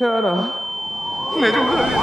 태연아, 내좀 살리고.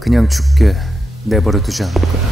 그냥 죽게 내버려 두지 않을 거야.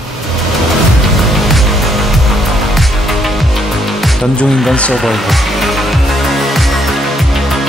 변종인간 서바이벌.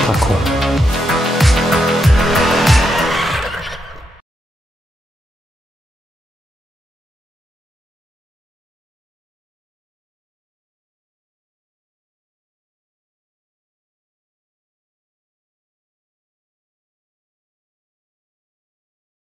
다코.